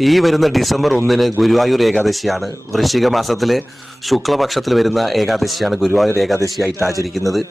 ഈ വരുന്ന ഡിസംബർ ഒന്നിന് ഗുരുവായൂർ ഏകാദശിയാണ്. വൃശ്ചിക മാസത്തിലെ ശുക്ലപക്ഷത്തിൽ വരുന്ന ഏകാദശിയാണ് ഗുരുവായൂർ ഏകാദശിയായിട്ട് ആചരിക്കുന്നത്.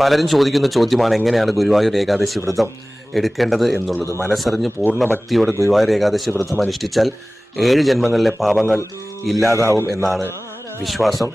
പലരും ചോദിക്കുന്ന ചോദ്യമാണ് എങ്ങനെയാണ് ഗുരുവായൂർ ഏകാദശി വ്രതം എടുക്കേണ്ടത് എന്നുള്ളത്? മനസ്സറിഞ്ഞ് പൂർണ ഭക്തിയോടെ ഗുരുവായൂർ ഏകാദശി വ്രതം അനുഷ്ഠിച്ചാൽ ഏഴ് ജന്മങ്ങളിലെ പാപങ്ങൾ ഇല്ലാതാവും എന്നാണ് വിശ്വാസം.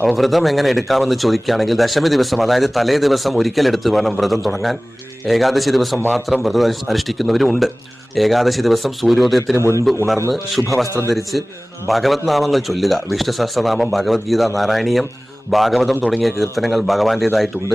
അപ്പോൾ വ്രതം എങ്ങനെ എടുക്കാമെന്ന് ചോദിക്കുകയാണെങ്കിൽ ദശമി ദിവസം അതായത് തലേ ദിവസം ഒരിക്കൽ എടുത്ത് വേണം വ്രതം തുടങ്ങാൻ. ഏകാദശി ദിവസം മാത്രം വ്രതം അനു- അനുഷ്ഠിക്കുന്നവരും ഉണ്ട് ഏകാദശി ദിവസം സൂര്യോദയത്തിന് മുൻപ് ഉണർന്ന് ശുഭവസ്ത്രം ധരിച്ച് ഭഗവത് നാമങ്ങൾ ചൊല്ലുക. വിഷ്ണു സഹസ്രനാമം ഭഗവത്ഗീത നാരായണീയം ഭാഗവതം തുടങ്ങിയ കീർത്തനങ്ങൾ ഭഗവാന്റേതായിട്ടുണ്ട്.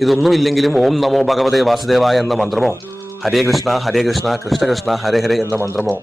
ഇതൊന്നും ഇല്ലെങ്കിലും ഓം നമോ ഭഗവതേ വാസുദേവായ എന്ന മന്ത്രമോ ഹരേ കൃഷ്ണ ഹരേ കൃഷ്ണ കൃഷ്ണ കൃഷ്ണ ഹരേ ഹരേ എന്ന മന്ത്രമോ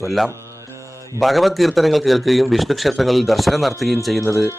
ചൊല്ലാം. ഭഗവത് കീർത്തനങ്ങൾ കേൾക്കുകയും വിഷ്ണു ക്ഷേത്രങ്ങളിൽ ദർശനം നടത്തുകയും ചെയ്യുന്നത്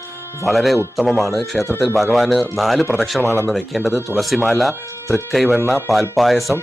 വളരെ ഉത്തമമാണ്. ക്ഷേത്രത്തിൽ ഭഗവാന് നാല് പ്രദക്ഷിണമാണെന്ന് വെക്കേണ്ടത്. തുളസിമാല തൃക്കൈവെണ്ണ പാൽപായസം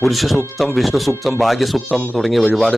പുരുഷ സൂക്തം വിഷ്ണു സൂക്തം ഭാഗ്യസൂക്തം തുടങ്ങിയ വഴിപാട്